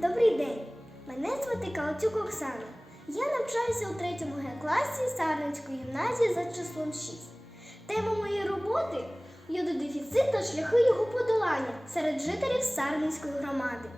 Добрий день! Мене звати Калатюк Оксана. Я навчаюся у третьому Г класі Сарненської гімназії за числом 6. Тема моєї роботи йододефіцит та шляхи його подолання серед жителів Сарненської громади.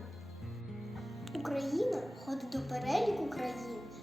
Україна входить до переліку країн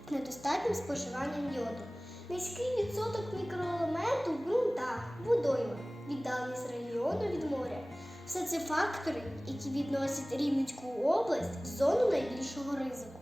з недостатнім споживанням йоду. Низький відсоток мікроелементу в ґрунтах, водоймах, віддаленість регіону від моря. Все це фактори, які відносять Рівненську область в зону найбільшого ризику.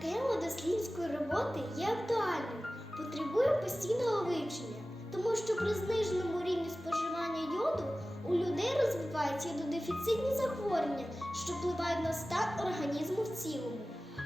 Тема дослідницької роботи є актуальною, потребує постійного вивчення, тому що при зниженому рівні споживання йоду у людей розвиваються йододефіцитні захворювання, що впливають на стан організму в цілому.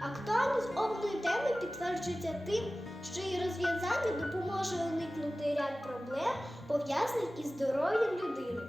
Актуальність обраної теми підтверджується тим, що її розв'язання допоможе уникнути ряд проблем, пов'язаних із здоров'ям людини.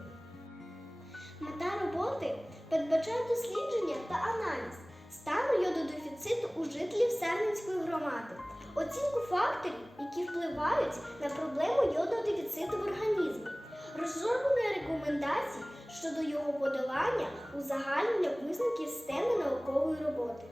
Мета роботи передбачає дослідження та аналіз стану йододефіциту у жителів Серненської громади, оцінку факторів, які впливають на проблему йодного дефіциту в організмі, розроблення рекомендацій щодо його подолання, узагальнення висновків системи наукової роботи.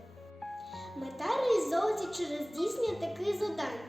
Мета реалізовується через здійснення таких завдань.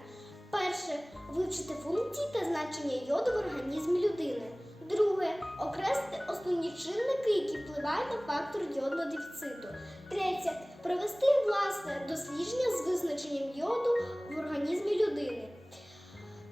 Перше вивчити функції та значення йоду в організмі людини. Друге окреслити основні чинники, які впливають на фактор йодного дефіциту. Третє провести власне дослідження з визначенням йоду в організмі людини.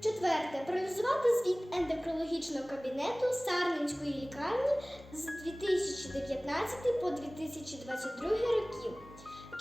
Четверте проаналізувати звіт ендокринологічного кабінету Сарненської лікарні з 2019 по 2022 років.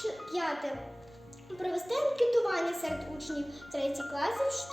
П'яте. Провести анкетування серед учнів третіх класів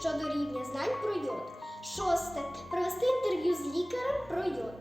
щодо рівня знань про йод. Шосте. Провести інтерв'ю з лікарем про йод.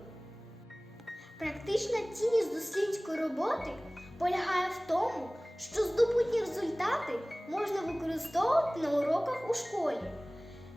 Практична цінність дослідницької роботи полягає в тому, що здобутні результати можна використовувати на уроках у школі,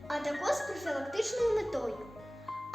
а також з профілактичною метою.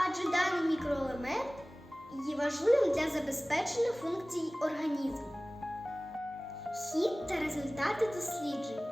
Адже даний мікроелемент є важливим для забезпечення функцій організму. Хід та результати досліджень.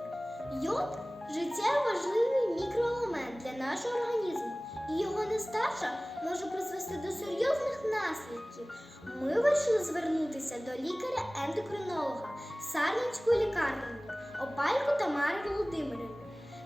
Йод життєво важливий мікроелемент для нашого організму, і його нестача може призвести до серйозних наслідків. Ми вирішили звернутися до лікаря-ендокринолога Сарненської лікарні Опалько Тамари Володимирівни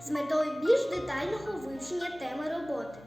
з метою більш детального вивчення теми роботи.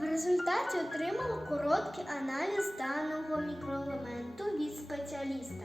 В результаті отримала короткий аналіз даного мікроелементу від спеціаліста.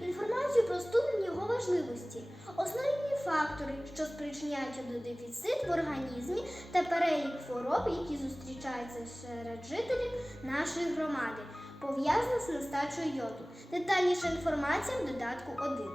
Інформацію про ступінь його важливості, основні фактори, що спричиняють йододефіцит в організмі та перелік хвороб, які зустрічаються серед жителів нашої громади, пов'язаних з нестачею йоду. Детальніша інформація в додатку 1.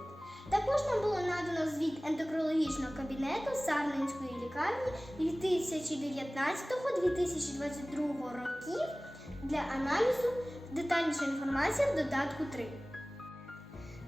Також нам було надано звіт ендокринологічного кабінету Сарненської лікарні 2019-2022 років для аналізу. Детальніша інформація в додатку 3.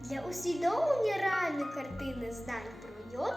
Для усвідомлення реальної картини знань про йод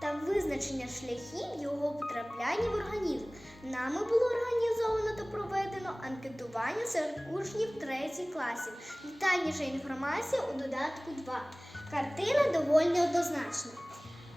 та визначення шляхів його потрапляння в організм нами було організовано та проведено анкетування серед учнів третіх класів. Детальніша інформація у додатку 2. Картина доволі неоднозначна.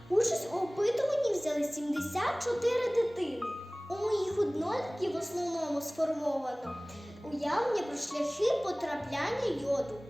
Участь у опитуванні взяли 74 дитини. У моїх однолітків в основному сформовано уявлення про шляхи потрапляння йоду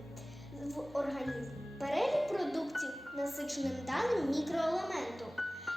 в організм. Перелік продуктів насиченим даним мікроелементом.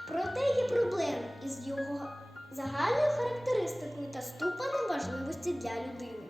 Проте є проблеми із його загальною характеристикою та ступенем важливості для людини.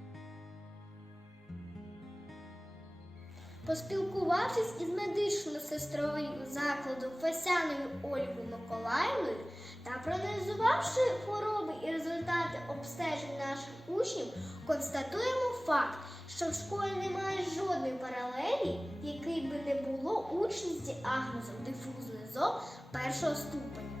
Поспілкувавшись із медичною сестрою закладу Фесяною Ольгою Миколаївною та проаналізувавши хвороби і результати обстежень наших учнів, констатуємо факт, що в школі немає жодної паралелі, в якій би не було учнів з діагнозом дифузний зоб першого ступеня.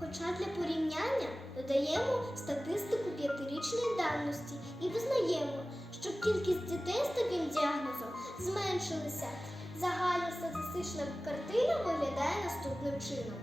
Хоча для порівняння додаємо статистику п'ятирічної давності і визнаємо, що кількість дітей з таким діагнозом зменшилася. Загальна статистична картина виглядає наступним чином.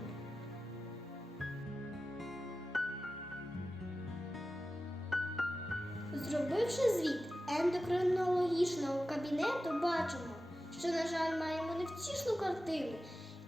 Зробивши звіт ендокринологічного кабінету, бачимо, що, на жаль, маємо невтішну картину.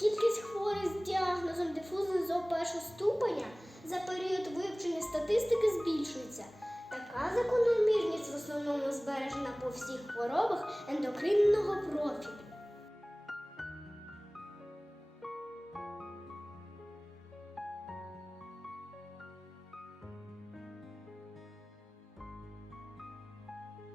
Кількість хворих з діагнозом дифузний зо першого ступеня за період вивчення статистики збільшується. Така закономірність в основному збережена по всіх хворобах ендокринного профілю.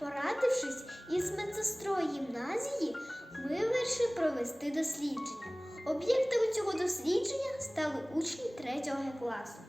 Порадившись із медсестрою гімназії, ми вирішили провести дослідження. Об'єктами цього дослідження стали учні 3 класу.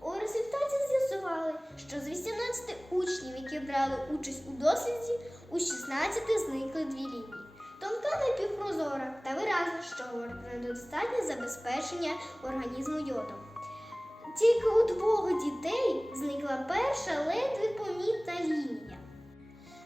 У результаті з'ясували, що з 18 учнів, які брали участь у досліді, у 16 зникли дві лінії. Тонка напівпрозора та виразна, що говорить про недостатнє забезпечення організму йодом. Тільки у двох дітей зникла перша ледве помітна лінія.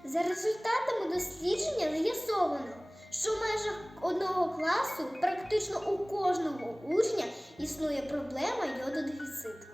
За результатами дослідження з'ясовано, що в межах одного класу практично у кожного учня існує проблема йододефіциту.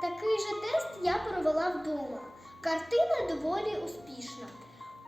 Такий же тест я провела вдома. Картина доволі успішна.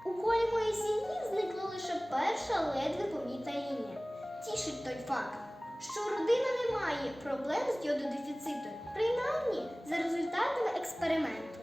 У колі моєї сім'ї зникла лише перша ледве помітна лінія. Тішить той факт, що родина не має проблем з йододефіцитом, принаймні за результатами експерименту.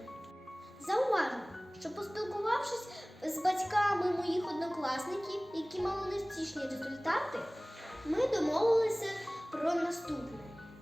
Зауважу, що поспілкувавшись з батьками моїх однокласників, які мали невтішні результати, ми домовилися про наступне.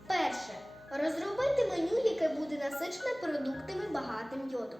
Перше розробити меню, яке буде насичене продуктами багатим йодом.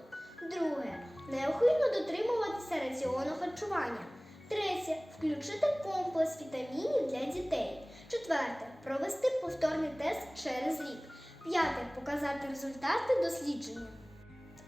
Друге неухильно дотримуватися раціону харчування. Третє включити комплекс вітамінів для дітей. Четверте провести повторний тест через рік. П'яте показати результати дослідження.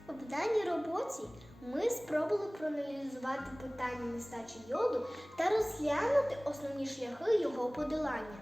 В даній роботі ми спробували проаналізувати питання нестачі йоду та розглянути основні шляхи його подолання.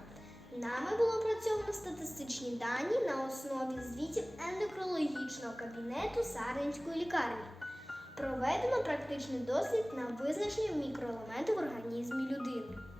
Нами було опрацьовано статистичні дані на основі звітів ендокринологічного кабінету Сарненської лікарні. Проведено практичний дослід на визначення мікроелементів в організмі людини.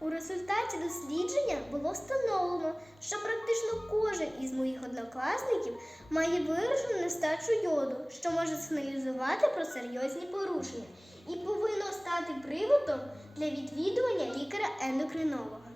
У результаті дослідження було встановлено, що практично кожен із моїх однокласників має виражену нестачу йоду, що може сигналізувати про серйозні порушення і повинно стати приводом для відвідування лікаря-ендокринолога.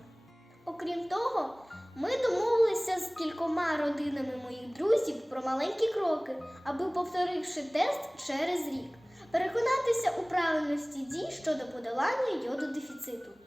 Окрім того, ми домовилися з кількома родинами моїх друзів про маленькі кроки, аби повторивши тест через рік, переконатися у правильності дій щодо подолання йододефіциту.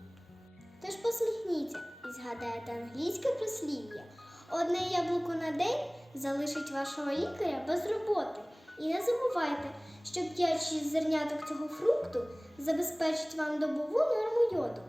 Тож посміхніться і згадайте англійське прислів'я. Одне яблуко на день залишить вашого лікаря без роботи. І не забувайте, що 5-6 зерняток цього фрукту забезпечить вам добову норму йоду.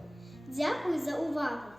Дякую за увагу!